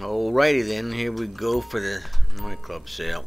Alrighty then, here we go for the nightclub sale.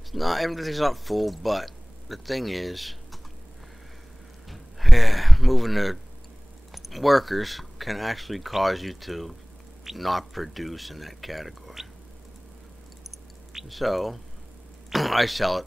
It's not everything's not full, but the thing is, yeah, moving the workers can actually cause you to not produce in that category. So, I sell it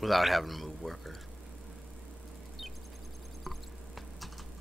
without having to move workers.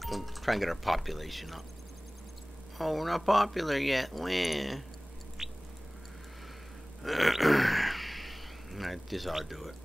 We'll try and get our population up. Oh, we're not popular yet. Where? I just I'll do it.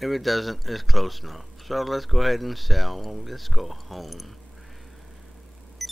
If it doesn't, it's close enough. So let's go ahead and sell. Let's go home.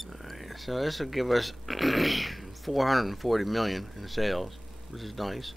Alright, so this will give us 440 million in sales, which is nice.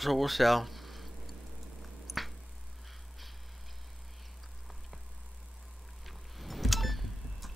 So we'll sell.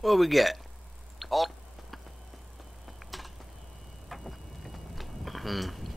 What we get?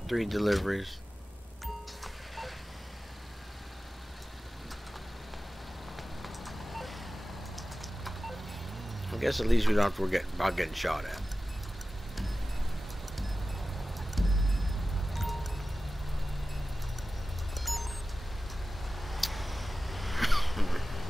Three deliveries. I guess at least we don't have to forget about getting shot at.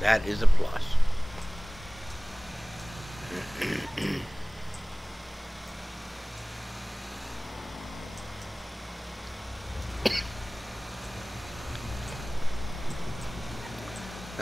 that is a plus.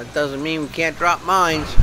That doesn't mean we can't drop mines.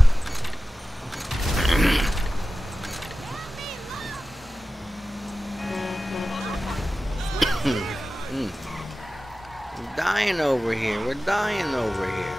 We're dying over here. We're dying over here.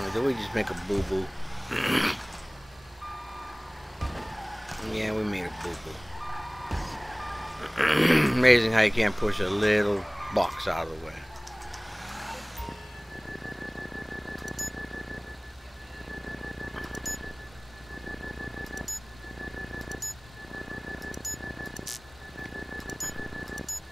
Or did we just make a boo-boo? yeah, Amazing how you can't push a little box out of the way.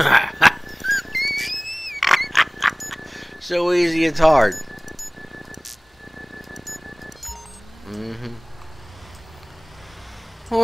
so easy, it's hard.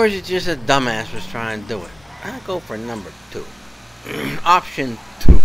Or is it just a dumbass was trying to do it? I go for number two. Option two.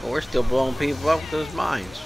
But we're still blowing people up with those mines.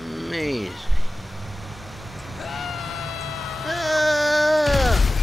Amazing. Ah,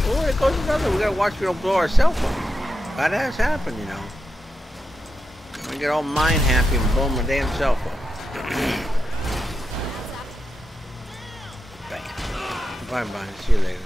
oh, there goes another. We gotta watch we don't blow ourselves up. That has happened, you know. I get all mine happy and blow my damn self up. Bye bye. See you later.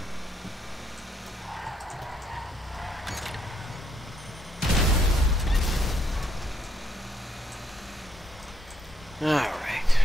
Alright.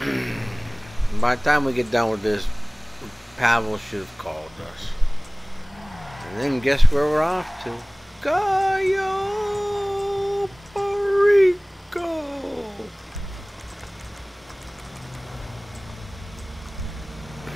By the time we get done with this, Pavel should have called us. And then guess where we're off to? Cayo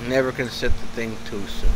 Never can set the thing too soon.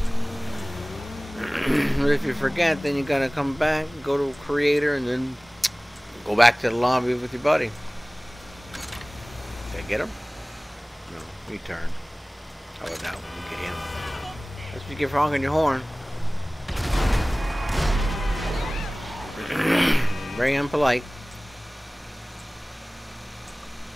if you forget, then you gotta come back, go to creator, and then go back to the lobby with your buddy. Did I get him? No, return. How about that one? Get him. That's what you get for honking your horn. Very unpolite.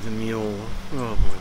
the mule. Oh my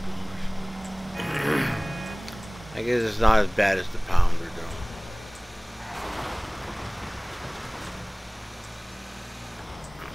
gosh. I guess it's not as bad as the pounder though.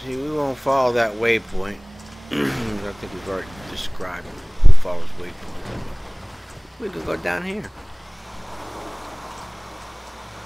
See, we won't follow that waypoint. I think we've already described who follows waypoint. We could go down here.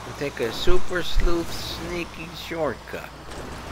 We take a super sleuth sneaky shortcut.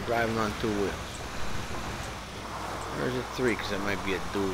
Driving on two wheels. There's a three, because that might be a dual.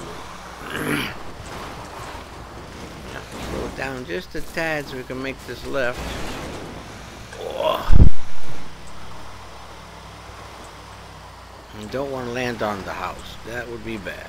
yeah, go down just a tad so we can make this left. Oh. And don't want to land on the house. That would be bad.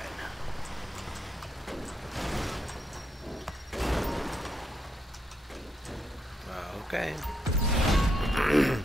Uh, okay.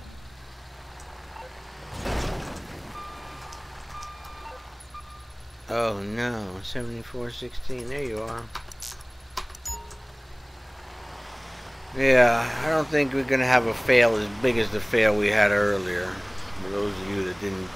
oh no, 7416, there you are. Yeah, I don't think we're going to have a fail as big as the fail we had earlier. For those of you that didn't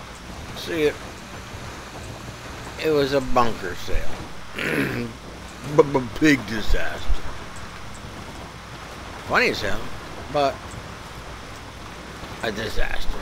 see it, it was a bunker sale. but a big disaster. Funny as hell, but a disaster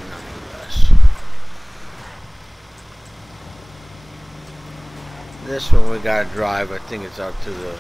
This one we gotta drive, I think it's out to the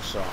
sawmill.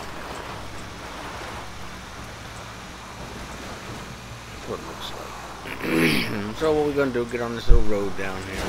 what it looks like. so what we're gonna do, get on this little road down here.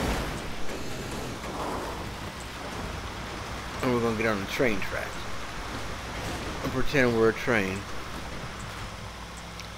And we're gonna get on the train tracks. And pretend we're a train.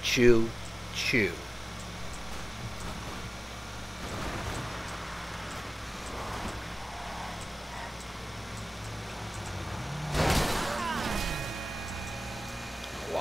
Chew, chew.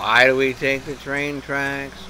Why do we take the train tracks?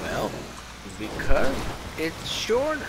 Well, because it's shorter.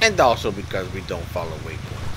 and also because we don't follow waypoints.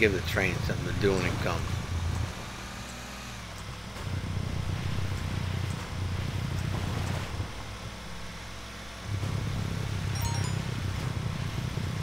Give the train something to do when it comes.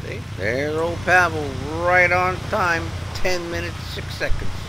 See, There's old Pavel right on time. 10 minutes, 6 seconds.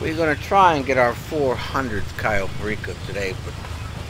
We're going to try and get our 400th Cayo Perico today, but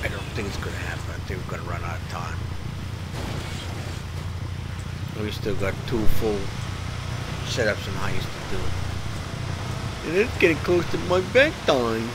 I don't think it's going to happen. I think we're going to run out of time. We still got two full setups on and heists to do. it. And it's getting close to my bedtime.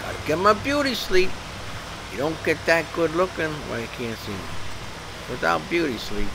Gotta get my beauty sleep. You don't get that good looking. Well, you can't see me. Without beauty sleep.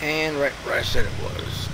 And right where I said it was.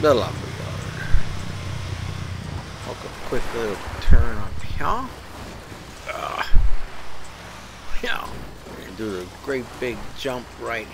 The lumber yard. Take a quick little turn up here. Uh, yeah do the great big jump right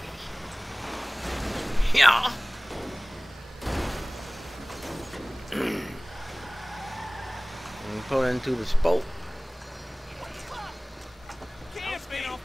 here. Yeah. and pull into the spoke.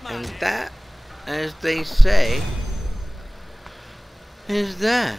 And that, as they say, is that.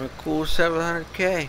A cool 700k.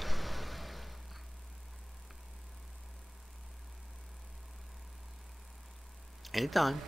Anytime.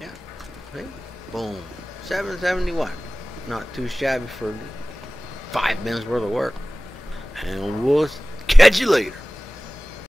Yeah. Boom. 771. Not too shabby for five minutes worth of work. And we'll catch you later.